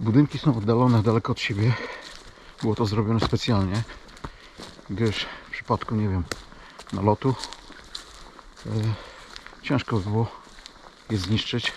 Budynki są oddalone daleko od siebie. Było to zrobione specjalnie, gdyż w przypadku, nie wiem, nalotu e, ciężko by było je zniszczyć.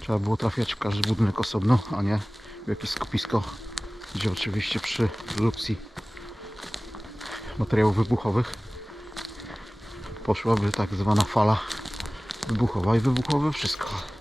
Trzeba było trafiać w każdy budynek osobno, a nie w jakieś skupisko, gdzie oczywiście przy produkcji materiałów wybuchowych poszłaby tak zwana fala wybuchowa i wybuchowe wszystko.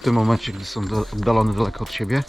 W tym momencie, gdy są oddalone daleko od siebie,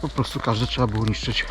po prostu każdy trzeba było niszczyć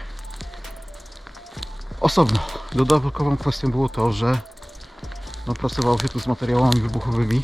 osobno. Dodatkową kwestią było to, że no, pracowało się tu z materiałami wybuchowymi,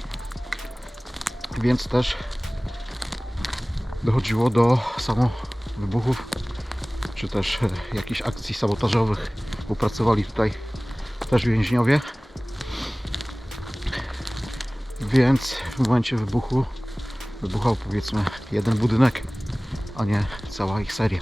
więc też dochodziło do samo wybuchów, czy też e, jakichś akcji sabotażowych, bo pracowali tutaj też więźniowie. Więc w momencie wybuchu wybuchał powiedzmy jeden budynek, a nie cała ich seria.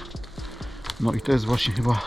No i to jest właśnie chyba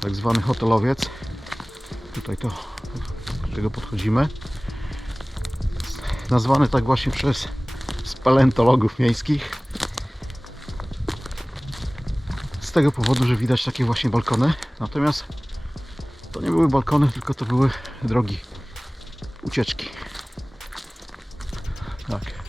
tak zwany hotelowiec. Tutaj to, do którego podchodzimy. Nazwany tak właśnie przez speleontologów miejskich. Z tego powodu, że widać takie właśnie balkony. Natomiast to nie były balkony, tylko to były drogi ucieczki. Tak.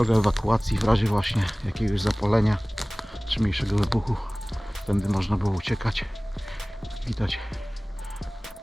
Droga ewakuacji w razie właśnie jakiegoś zapalenia czy mniejszego wybuchu. Tędy można było uciekać. Widać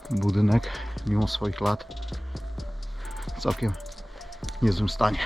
budynek mimo swoich lat w całkiem niezłym stanie.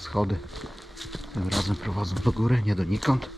Schody tym razem prowadzą do góry, nie donikąd.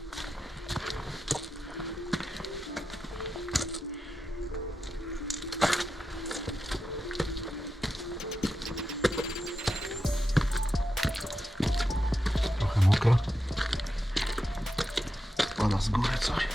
Spada z góry coś.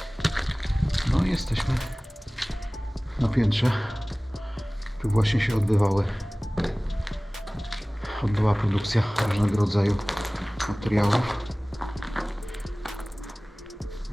No i jesteśmy na piętrze. Tu właśnie się odbywały odbyła produkcja różnego rodzaju materiałów.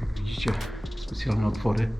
Jak widzicie, specjalne otwory.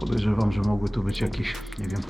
Podejrzewam, że mogły tu być jakieś, nie wiem,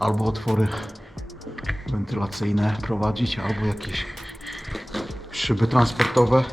albo otwory wentylacyjne prowadzić, albo jakieś szyby transportowe.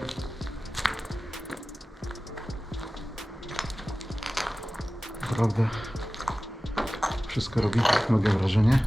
Naprawdę wszystko robi mega wrażenie.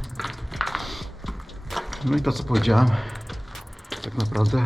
No i to co powiedziałem, tak naprawdę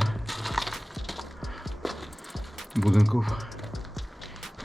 budynków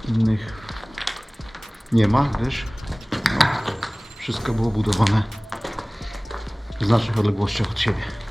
innych nie ma, gdyż wszystko było budowane w znacznych odległościach od siebie.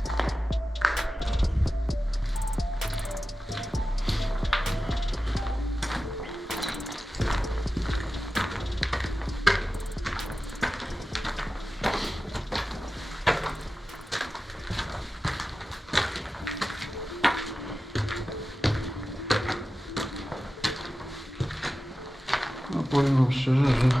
Powiem wam szczerze, że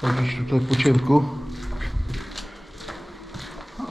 chodzić tutaj po ciemku.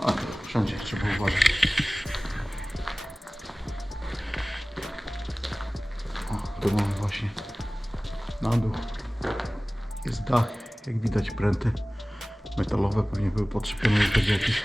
A, wszędzie trzeba uważać. O, tu mamy właśnie na dół. Jest dach, jak widać pręty metalowe pewnie były podczepione do jakieś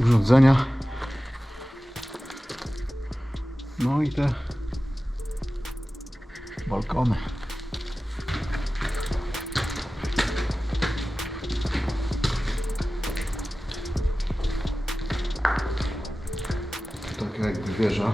urządzenia. No i te balkony. Jakby wieża.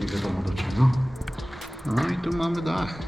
Nie wiadomo do czego. No i tu mamy dach.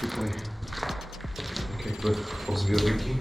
Tutaj jakby pozbiorniki.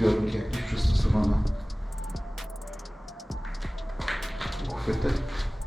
Pozbiorniki jakieś przystosowane. Uchwyty.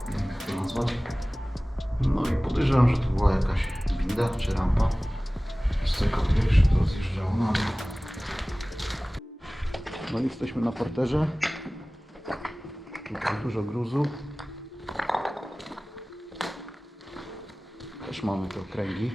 Nie wiem jak to nazwać. No i podejrzewam, że to była jakaś winda czy rampa. Z cokolwiek, że to zjeżdżało na dół. No i jesteśmy na parterze. Tutaj dużo gruzu. Też mamy te okręgi.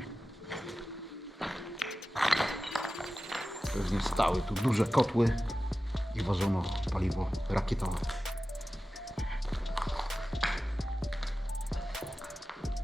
Pewnie stały tu duże kotły i wożono paliwo rakietowe.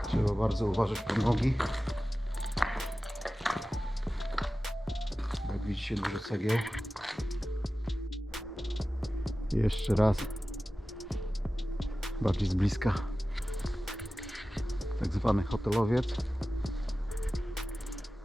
Trzeba bardzo uważać pod nogi. Jak widzicie dużo cegieł. Jeszcze raz bardziej z bliska tak zwany hotelowiec.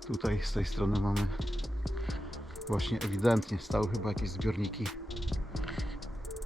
Tutaj z tej strony mamy właśnie ewidentnie stały chyba jakieś zbiorniki,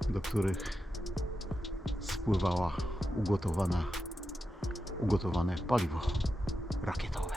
do których spływała ugotowana, ugotowane paliwo rakietowe.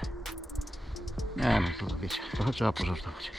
Nie no, to wiecie, trochę trzeba pożartować.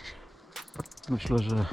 Myślę, że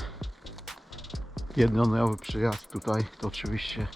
jednodniowy przyjazd tutaj to oczywiście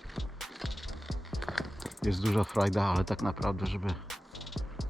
jest duża frajda, ale tak naprawdę, żeby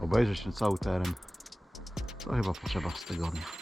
obejrzeć ten cały teren, to chyba potrzeba z tygodnia.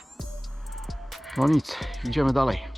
No nic, idziemy dalej.